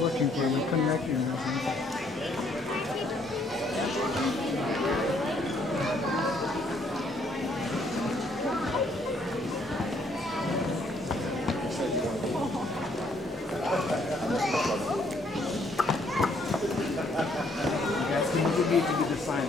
looking for him. I couldn't make him.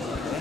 time.